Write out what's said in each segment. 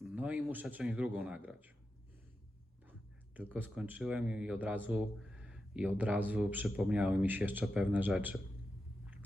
No i muszę część drugą nagrać. Tylko skończyłem i od razu, i od razu przypomniały mi się jeszcze pewne rzeczy.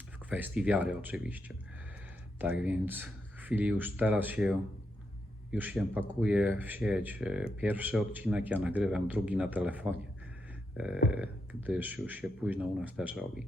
W kwestii wiary oczywiście. Tak więc w chwili już teraz się, już się pakuje w sieć. E, Pierwszy odcinek ja nagrywam, drugi na telefonie, e, gdyż już się późno u nas też robi.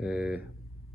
E,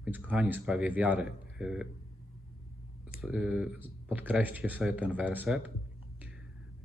Więc kochani, w sprawie wiary, podkreślcie sobie ten werset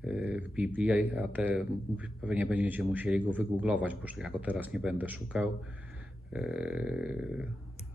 y, w Biblii, a te pewnie będziecie musieli go wygooglować, bo ja go teraz nie będę szukał y,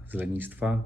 z lenistwa,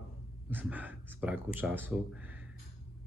z, braku czasu.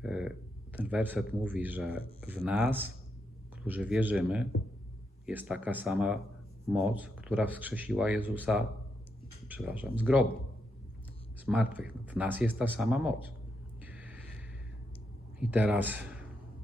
Y, Ten werset mówi, że w nas, którzy wierzymy, jest taka sama moc, która wskrzesiła Jezusa, przepraszam, z grobu, z martwych. W nas jest ta sama moc. I teraz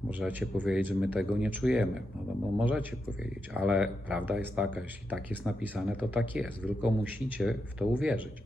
możecie powiedzieć, że my tego nie czujemy. No, no, no możecie powiedzieć, ale prawda jest taka, jeśli tak jest napisane, to tak jest. Tylko musicie w to uwierzyć.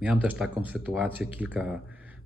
Miałem też taką sytuację kilka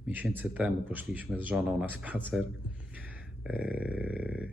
miesięcy temu. Poszliśmy z żoną na spacer yy,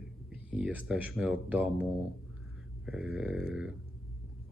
i jesteśmy od domu, yy,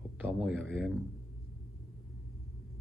od domu, ja wiem,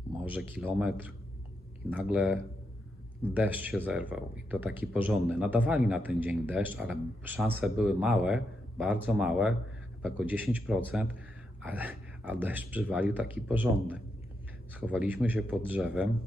może kilometr i nagle deszcz się zerwał i to taki porządny. Nadawali na ten dzień deszcz, ale szanse były małe, bardzo małe, chyba około 10%, ale, a deszcz przywalił taki porządny. Schowaliśmy się pod drzewem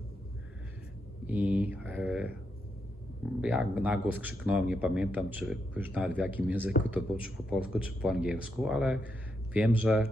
i e, jak na głos krzyknąłem, nie pamiętam, czy już nawet w jakim języku to było, czy po polsku, czy po angielsku, ale wiem, że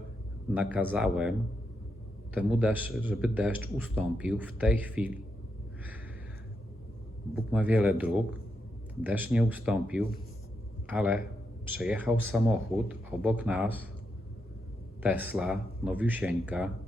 nakazałem temu deszcz, żeby deszcz ustąpił w tej chwili. Bóg ma wiele dróg, deszcz nie ustąpił, ale przejechał samochód obok nas, Tesla, nowiusieńka,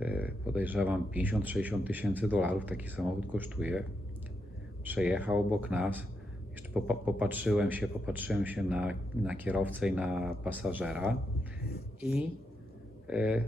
yy, podejrzewam 50-60 tysięcy dolarów taki samochód kosztuje. Przejechał obok nas, jeszcze popa- popatrzyłem się, popatrzyłem się na, na kierowcę i na pasażera i yy,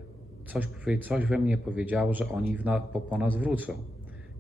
coś, coś we mnie powiedziało, że oni na, po, po nas wrócą.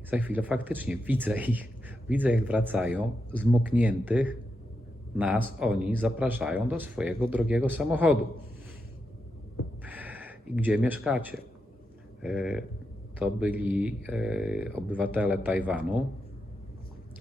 Za chwilę faktycznie widzę ich, widzę jak wracają, zmokniętych nas oni zapraszają do swojego drogiego samochodu. I gdzie mieszkacie? E, To byli e, obywatele Tajwanu,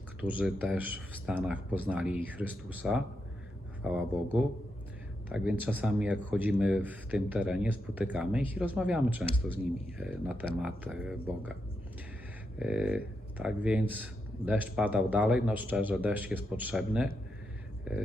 którzy też w Stanach poznali Chrystusa, chwała Bogu. Tak więc czasami jak chodzimy w tym terenie, spotykamy ich i rozmawiamy często z nimi e, na temat Boga. E, Tak więc deszcz padał dalej, no szczerze, deszcz jest potrzebny. E,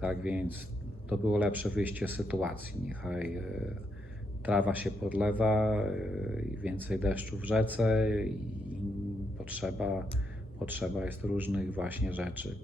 Tak więc to było lepsze wyjście z sytuacji. Niechaj e, trawa się podlewa więcej deszczu w rzece i potrzeba, potrzeba jest różnych właśnie rzeczy.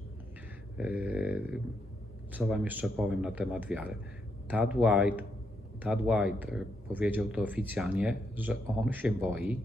Co Wam jeszcze powiem na temat wiary? Tad White, Tad White powiedział to oficjalnie, że on się boi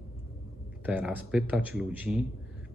teraz pytać ludzi,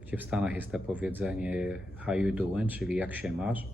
gdzie w Stanach jest to powiedzenie how you doing, czyli jak się masz,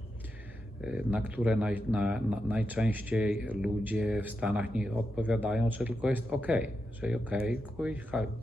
na które naj, na, na, najczęściej ludzie w Stanach nie odpowiadają, czy tylko jest ok, czyli ok,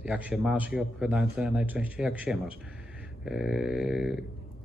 jak się masz i odpowiadają tyle najczęściej jak się masz.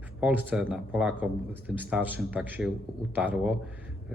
W Polsce na Polakom, z tym starszym, tak się utarło.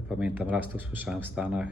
Pamiętam raz to słyszałem w Stanach.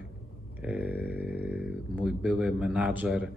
Mój były menadżer,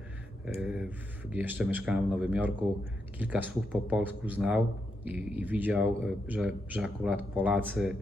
gdzie jeszcze mieszkałem w Nowym Jorku, kilka słów po polsku znał i, i widział, y, że, że akurat Polacy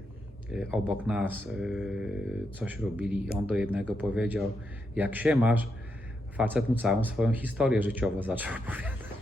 y, obok nas coś robili i on do jednego powiedział, jak się masz, facet mu całą swoją historię życiową zaczął opowiadać.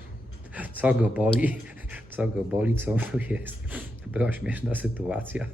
Co go boli, co go boli, co mu jest. Była śmieszna sytuacja.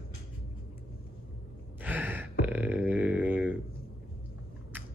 Yy,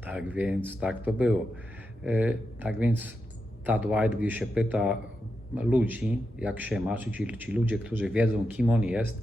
Tak więc tak to było. Yy, Tak więc Tad White, gdy się pyta ludzi, jak się masz, i ci, ci ludzie, którzy wiedzą, kim on jest,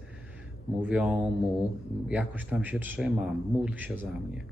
mówią mu, jakoś tam się trzymam, módl się za mnie.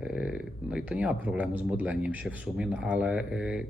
Yy, No i to nie ma problemu z modleniem się w sumie, no ale yy,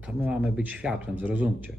to my mamy być światłem, zrozumcie.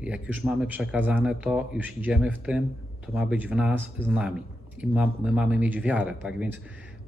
Jak już mamy przekazane to, już idziemy w tym, to ma być w nas, z nami. I ma, my mamy mieć wiarę, tak więc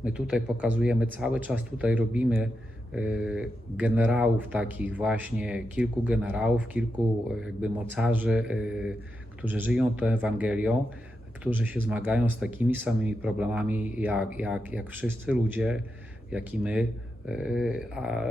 my tutaj pokazujemy, cały czas tutaj robimy y, generałów takich właśnie, kilku generałów, kilku y, jakby mocarzy, y, którzy żyją tą Ewangelią, którzy się zmagają z takimi samymi problemami jak, jak, jak wszyscy ludzie, jak i my, y, a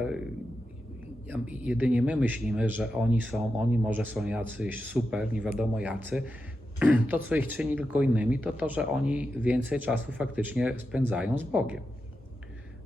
jedynie my myślimy, że oni są, oni może są jacyś super, nie wiadomo jacy. To, co ich czyni tylko innymi, to to, że oni więcej czasu faktycznie spędzają z Bogiem.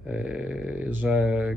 Yy, Że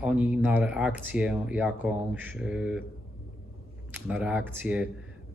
oni na reakcję jakąś, yy, na reakcję,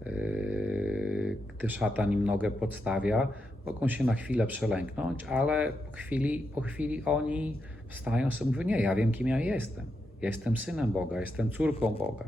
yy, gdy szatan im nogę podstawia, mogą się na chwilę przelęknąć, ale po chwili, po chwili oni wstają sobie mówią, nie, ja wiem kim ja jestem. Jestem synem Boga, jestem córką Boga.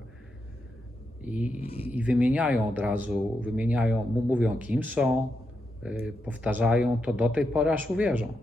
I, I wymieniają od razu, wymieniają, mówią kim są, yy, powtarzają to do tej pory, aż uwierzą.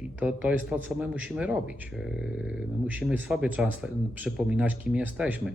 I to, to jest to, co my musimy robić. Yy, My musimy sobie często przypominać, kim jesteśmy.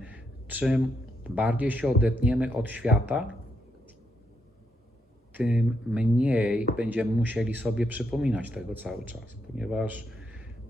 Czym bardziej się odetniemy od świata, tym mniej będziemy musieli sobie przypominać tego cały czas, ponieważ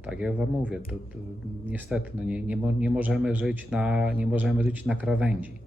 tak jak Wam mówię, to, to niestety no nie, nie, nie, możemy żyć na, nie możemy żyć na krawędzi.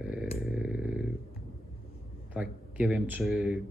Yy, tak, nie wiem, czy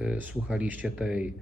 yy, słuchaliście tej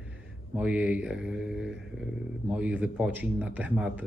mojej, yy, yy, moich wypocin na temat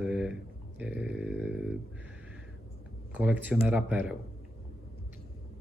kolekcjonera pereł.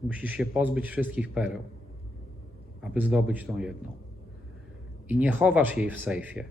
Musisz się pozbyć wszystkich pereł, aby zdobyć tą jedną. I nie chowasz jej w sejfie.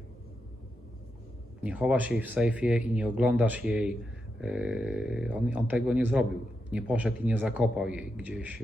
Nie chowasz jej w sejfie i nie oglądasz jej. yy, On, on tego nie zrobił. Nie poszedł i nie zakopał jej gdzieś,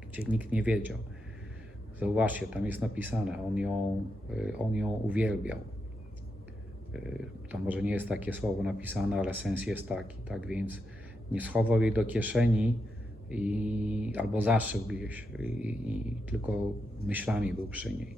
gdzie nikt nie wiedział. Zauważcie, tam jest napisane, on ją, yy, on ją uwielbiał. Yy, To może nie jest takie słowo napisane, ale sens jest taki, tak więc nie schował jej do kieszeni i, albo zaszył gdzieś i, i tylko myślami był przy niej.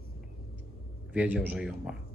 Wiedział, że ją ma.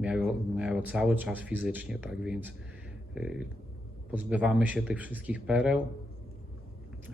Miał, ją- miał ją cały czas fizycznie, tak więc y, pozbywamy się tych wszystkich pereł,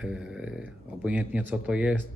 y, obojętnie co to jest,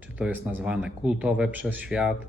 czy to jest nazwane kultowe przez świat,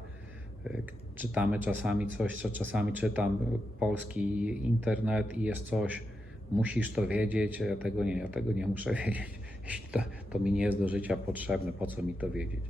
y, czytamy czasami coś, co czasami czytam polski internet i jest coś, musisz to wiedzieć, ja tego nie, ja tego nie muszę wiedzieć. Jeśli to, to mi nie jest do życia potrzebne, po co mi to wiedzieć?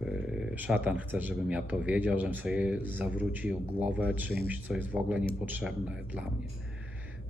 Yy, Szatan chce, żebym ja to wiedział, żebym sobie zawrócił głowę czymś, co jest w ogóle niepotrzebne dla mnie.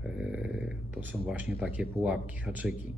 Yy, To są właśnie takie pułapki, haczyki.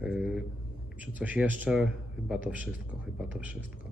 Yy, Czy coś jeszcze? Chyba to wszystko, chyba to wszystko.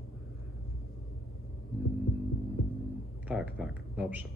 Mm, Tak, tak, dobrze.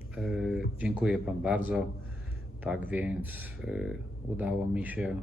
Dziękuję Pan bardzo. Tak więc udało mi się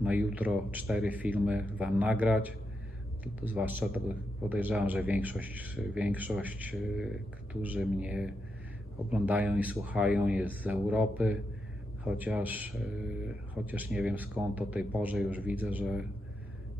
na jutro cztery filmy Wam nagrać. Zwłaszcza podejrzewam, że większość, większość, yy, którzy mnie oglądają i słuchają, jest z Europy, chociaż, yy, chociaż nie wiem skąd o tej porze już widzę, że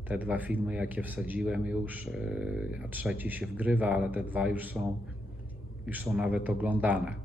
te dwa filmy, jakie wsadziłem już, yy, a trzeci się wgrywa, ale te dwa już są, już są nawet oglądane.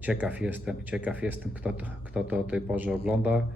Ciekaw jestem, ciekaw jestem, kto to, kto to o tej porze ogląda.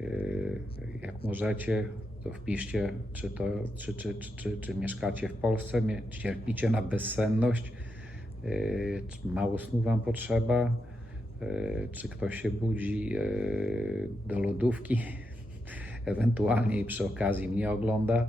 Yy, Jak możecie, to wpiszcie, czy, to, czy, czy, czy, czy, czy mieszkacie w Polsce, cierpicie na bezsenność, yy, mało snu Wam potrzeba, yy, czy ktoś się budzi do lodówki, ewentualnie i przy okazji mnie ogląda.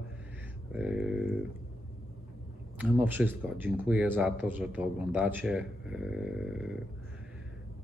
Mimo wszystko, dziękuję za to, że to oglądacie.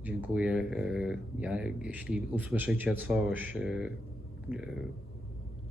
Dziękuję. Yy, Ja, jeśli usłyszycie coś, yy, yy,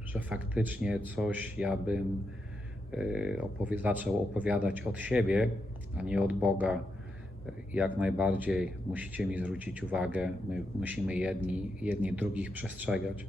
że faktycznie coś ja bym opowie- zaczął opowiadać od siebie, a nie od Boga, jak najbardziej musicie mi zwrócić uwagę. My musimy jedni, jedni drugich przestrzegać.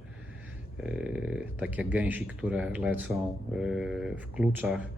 Tak jak gęsi, które lecą w kluczach,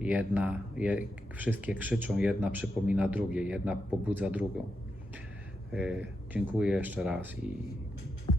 jedna, je, wszystkie krzyczą, jedna przypomina drugiej, jedna pobudza drugą. Yy, Dziękuję jeszcze raz i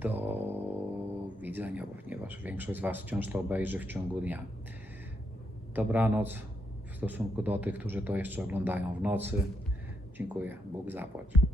do widzenia, ponieważ większość z Was wciąż to obejrzy w ciągu dnia. Dobranoc w stosunku do tych, którzy to jeszcze oglądają w nocy. Dziękuję. Bóg zapłać.